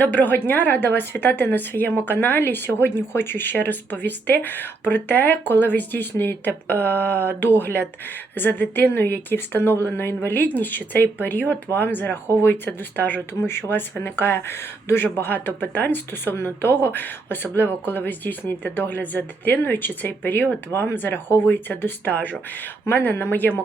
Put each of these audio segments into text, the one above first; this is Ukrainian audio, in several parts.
Доброго дня, рада вас вітати на своєму каналі. Сьогодні хочу ще розповісти про те, коли ви здійснюєте е, догляд за дитиною, якій встановлено інвалідність, що цей період вам зараховується до стажу, тому що у вас виникає дуже багато питань стосовно того, особливо коли ви здійснюєте догляд за дитиною, чи цей період вам зараховується до стажу. У мене на моєму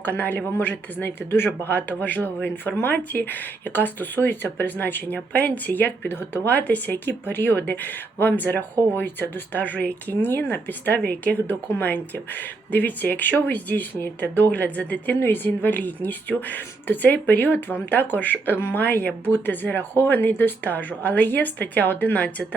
каналі ви можете знайти дуже багато важливої інформації, яка стосується призначення пенсії, як підготуватися, які періоди вам зараховуються до стажу, які ні, на підставі яких документів. Дивіться, якщо ви здійснюєте догляд за дитиною з інвалідністю, то цей період вам також е, має бути зарахований до стажу. Але є стаття 11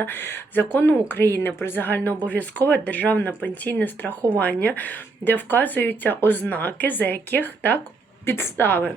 закону України про загальнообов'язкове державне пенсійне страхування, де вказуються ознаки, за яких так підстави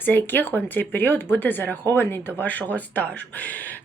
за яких вам цей період буде зарахований до вашого стажу.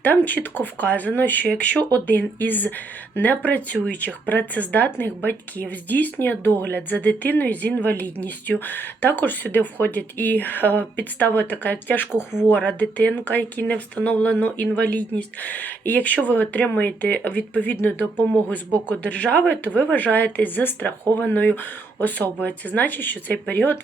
Там чітко вказано, що якщо один із непрацюючих працездатних батьків здійснює догляд за дитиною з інвалідністю, також сюди входять і е, підстава така, як тяжкохвора дитинка, якій не встановлено інвалідність. І якщо ви отримаєте відповідну допомогу з боку держави, то ви вважаєтесь застрахованою особою. Це значить, що цей період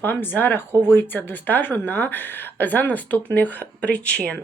вам зараховується до стажу на, за наступних причин.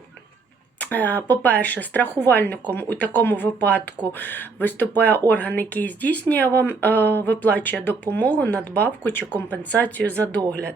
Е, По-перше, страхувальником у такому випадку виступає орган, який здійснює вам, е, виплачує допомогу, надбавку чи компенсацію за догляд.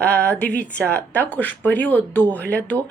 Е, Дивіться, також період догляду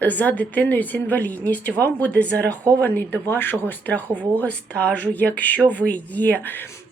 за дитиною з інвалідністю вам буде зарахований до вашого страхового стажу, якщо ви є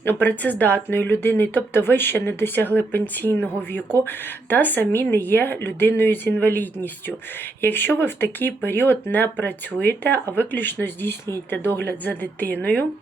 працездатною людиною, тобто ви ще не досягли пенсійного віку та самі не є людиною з інвалідністю. Якщо ви в такий період не працюєте, а виключно здійснюєте догляд за дитиною,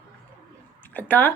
та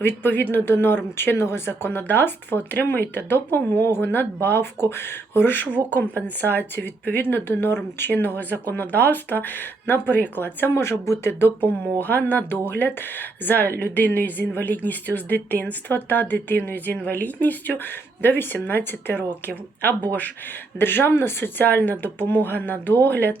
відповідно до норм чинного законодавства отримуєте допомогу, надбавку, грошову компенсацію відповідно до норм чинного законодавства. Наприклад, це може бути допомога на догляд за людиною з інвалідністю з дитинства та дитиною з інвалідністю до 18 років, або ж державна соціальна допомога на догляд,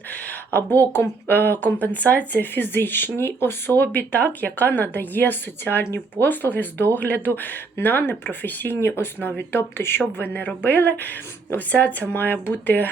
або е, компенсація фізичній особі, так, яка надає соціальні послуги з догляду на непрофесійній основі. Тобто, що б ви не робили, все це має бути.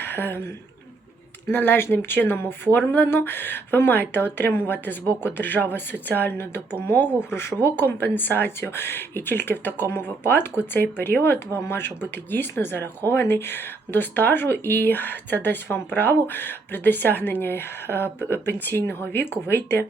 Належним чином оформлено, ви маєте отримувати з боку держави соціальну допомогу, грошову компенсацію, і тільки в такому випадку цей період вам може бути дійсно зарахований до стажу, і це дасть вам право при досягненні е, пенсійного віку вийти е,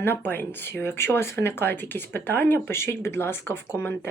на пенсію. Якщо у вас виникають якісь питання, пишіть, будь ласка, в коментарях.